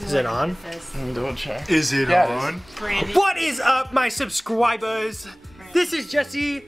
Is it on? Double check. Is it Yeah, it is. on? What is up, my subscribers? This is Jesse.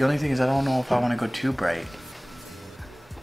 The only thing is I don't know if I want to go too bright.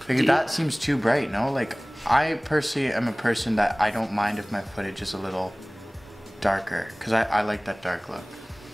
Like that seems too bright, no? Like I personally am a person that I don't mind if my footage is a little darker because I, I like that dark look.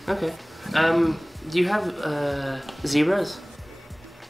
Okay. Um, do you have uh, zebras?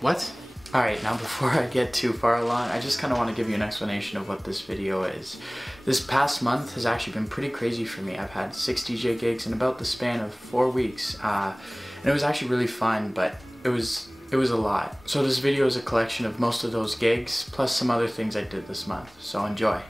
What? Alright, now before I get too far along, I just kind of want to give you an explanation of what this video is. This past month has actually been pretty crazy for me. I've had six DJ gigs in about the span of four weeks. Uh, and it was actually really fun, but it was it was a lot. So this video is a collection of most of those gigs, plus some other things I did this month. So enjoy.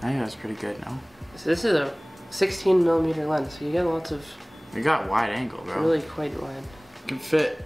I think that's pretty good, no? So this is a 16 millimeter lens, so you get lots of You got wide angle, bro. really quite wide. You can fit.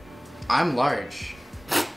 I'm large.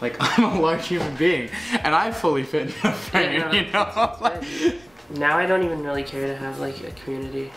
Like I'm a large human being, and I fully fit in a frame. no, you know, like, Now I don't even really care to have like a community.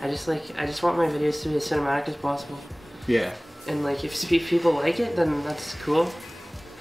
I just like I just want my videos to be as cinematic as possible. yeah. And like if people like it, then that's cool.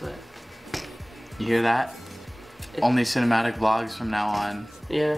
But You hear that? It- Only cinematic vlogs from now on. yeah,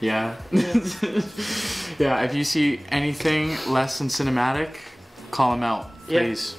Yeah. yeah. If you see anything less than cinematic, call them out, Yeah. please.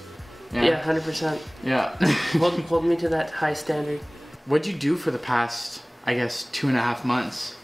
yeah, hundred percent. Yeah. Hold hold me to that high standard. What'd you do for the past, I guess, two and a half months?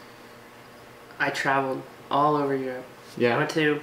I traveled all over Europe. Yeah. I went to,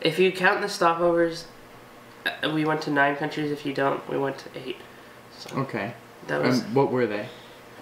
if you count the stopovers, we went to nine countries. If you don't, we went to eight. So Okay. that was And what were they?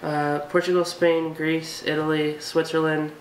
uh, Portugal, Spain, Greece, Italy, Switzerland,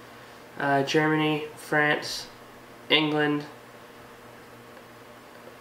uh, Germany, France, England.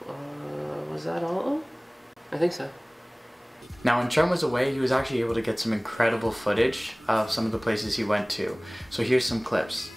Uh, was that all? I think so. Now, when Chum was away, he was actually able to get some incredible footage of some of the places he went to. So here's some clips.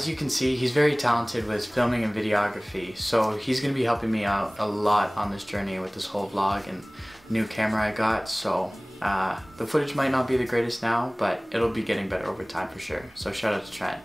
As you can see, he's very talented with filming and videography. So he's gonna be helping me out a lot on this journey with this whole vlog and new camera I got. So uh, the footage might not be the greatest now, but it'll be getting better over time for sure. So shout out to Trent.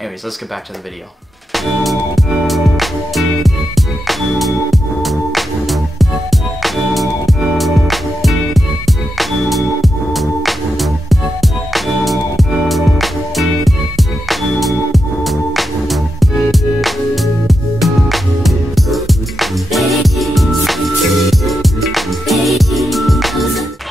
Anyways, let's get back to the video.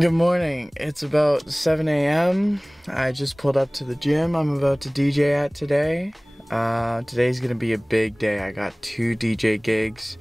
Good morning. It's about 7 a.m. I just pulled up to the gym I'm about to DJ at today. Uh, today's gonna be a big day. I got two DJ gigs,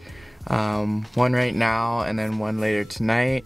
um, one right now and then one later tonight.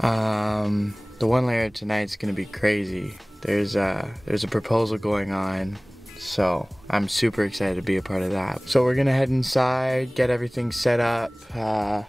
Um, the one later tonight's gonna be crazy. There's a there's a proposal going on, so I'm super excited to be a part of that. So we're gonna head inside, get everything set up. Uh,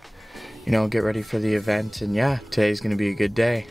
you know, get ready for the event. And yeah, today's gonna be a good day.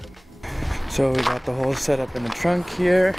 So we got the whole setup in the trunk here.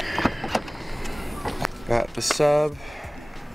Got the sub,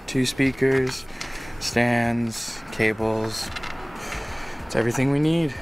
two speakers, stands, cables. It's everything we need.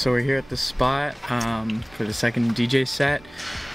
So we're here at the spot um, for the second DJ set.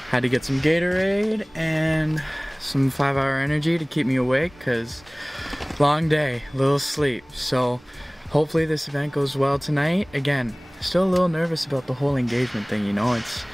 Had to get some Gatorade and some five hour energy to keep me awake because long day, little sleep. So hopefully this event goes well tonight. Again, still a little nervous about the whole engagement thing, you know, it's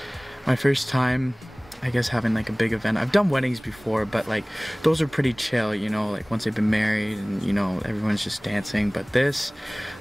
my first time I guess having like a big event. I've done weddings before, but like those are pretty chill, you know, like once they've been married and you know everyone's just dancing. But this,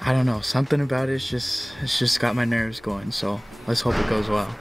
I don't know, something about it's just it's just got my nerves going. So let's hope it goes well.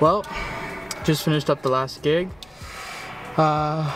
Well, just finished up the last gig. Uh,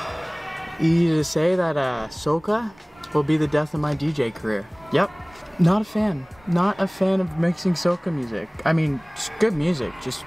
easy to say that uh, soca will be the death of my DJ career. Yep. Not a fan. Not a fan of mixing soca music. I mean, it's good music, just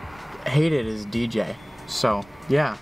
hate it as DJ. So, yeah.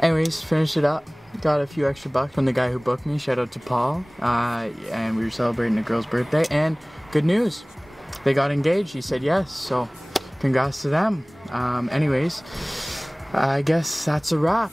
Anyways, finished it up. Got a few extra bucks from the guy who booked me. Shout out to Paul. Uh, and we were celebrating a girl's birthday. And good news, they got engaged. He said yes. So, congrats to them. Um, anyways, I guess that's a wrap.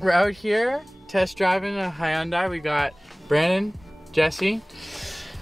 We're out here test driving a Hyundai. We got Brandon, Jesse.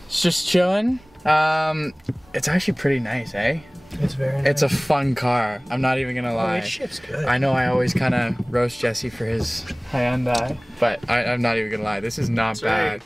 It's just chilling. Um, it's actually pretty nice, eh? It's very nice. It's a fun car. I'm not even gonna Oh, lie. it shifts good. I know I always kind of roast Jesse for his Hyundai, but I, I'm not even gonna lie. This is not That's bad.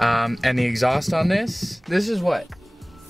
Um, and the exhaust on this, this is what?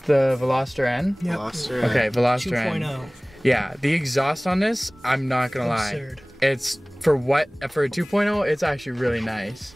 The Veloster N? Yep. Okay, Veloster N. 2.0. Yeah, the exhaust on this, I'm not gonna lie. It's for what for a 2.0, it's actually really nice.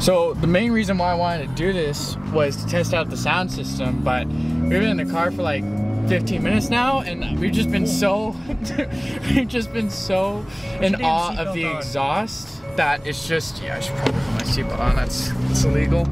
So the main reason why I wanted to do this was to test out the sound system, but we've been in the car for like 15 minutes now, and we've just been so we've just been so in awe of the on. exhaust that it's just yeah, I should probably put my seatbelt on. That's that's illegal.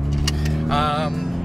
Um,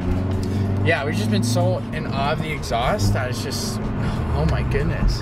yeah, we've just been so in awe of the exhaust that it's just oh my goodness.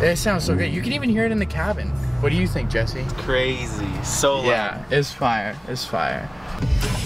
It sounds so good. You can even hear it in the cabin. What do you think, Jesse? Crazy. So loud. Yeah, it's fire. It's fire.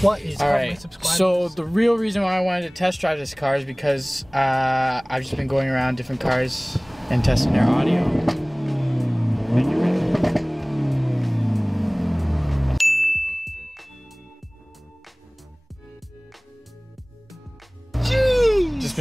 What is All up, my subscribers? So the real reason why I wanted to test drive this car is because uh, I've just been going around different cars and testing their audio.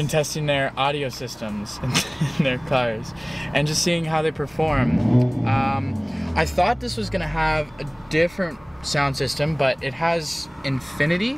Testing their audio systems in, their cars and just seeing how they perform. Um, I thought this was gonna have a different sound system, but it has Infinity,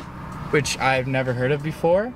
which I've never heard of before.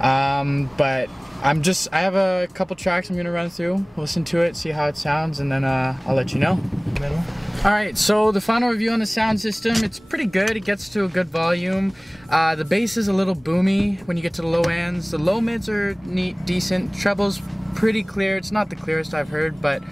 Um, but I'm just, I have a couple tracks I'm gonna run through, listen to it, see how it sounds, and then uh, I'll let you know. Middle. All right, so the final review on the sound system, it's pretty good. It gets to a good volume. Uh, the bass is a little boomy when you get to the low ends. The low mids are neat, decent. Treble's pretty clear. It's not the clearest I've heard, but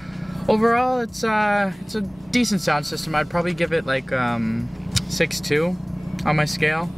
overall, it's uh, it's a decent sound system. I'd probably give it like um, 6.2 on my scale.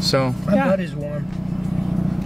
So My yeah, butt is warm.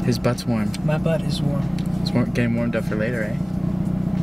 his butt's warm. My butt is warm. It's war- getting warmed up for later, eh?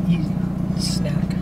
Easy. Snack.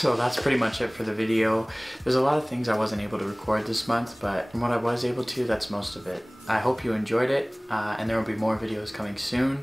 So that's pretty much it for the video. There's a lot of things I wasn't able to record this month, but from what I was able to, that's most of it. I hope you enjoyed it, uh, and there will be more videos coming soon.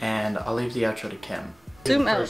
And I'll leave the outro to Kim. Zoom out.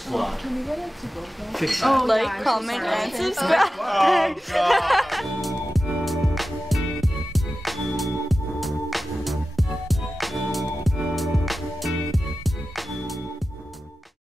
Fix that. Like, comment, and subscribe. Oh god.